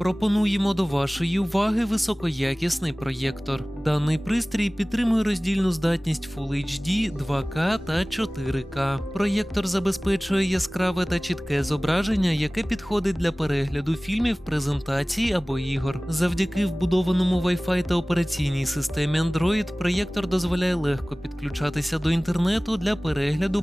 Пропонуємо до вашої уваги високоякісний проєктор. Даний пристрій підтримує роздільну здатність Full HD, 2К та 4К. Проєктор забезпечує яскраве та чітке зображення, яке підходить для перегляду фільмів, презентацій або ігор. Завдяки вбудованому Wi-Fi та операційній системі Android, проєктор дозволяє легко підключатися до інтернету для перегляду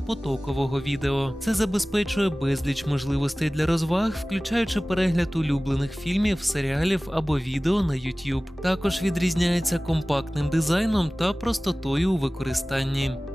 потокового відео. Це забезпечує безліч можливостей для розваг, включаючи перегляд улюблених фільмів, серіалів або відео на YouTube. Також відрізняється компактним дизайном та простотою у використанні.